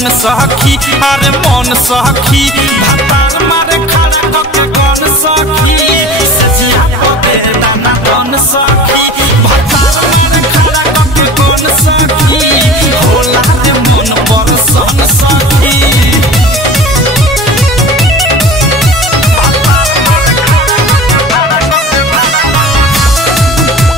सखी? अरे मन सखी। मारे खड़ा कौन सखी?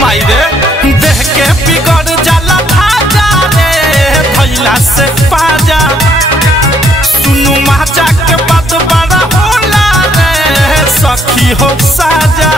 माई रे देह के बिगड़ जाला धाजा रे भैला से बाजा सुनु माचा के बात बारा होला रे, सखी हो साजा।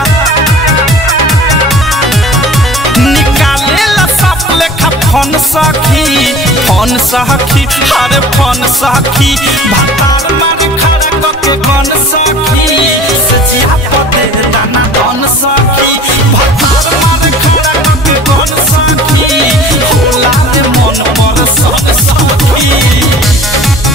निकाले ला सब लेखा फ़ोन सखी फ़ोन सखी अरे फ़ोन सखी, भातार मारे खड़ा कके कौन सखी।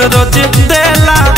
mucho dote de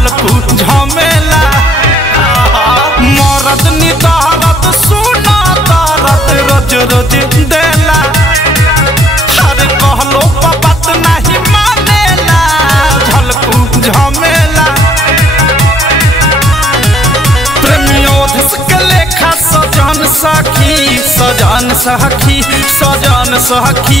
सखी सजन सखी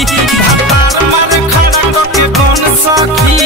सखी।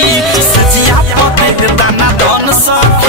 सजिया पते दाना दन सखी।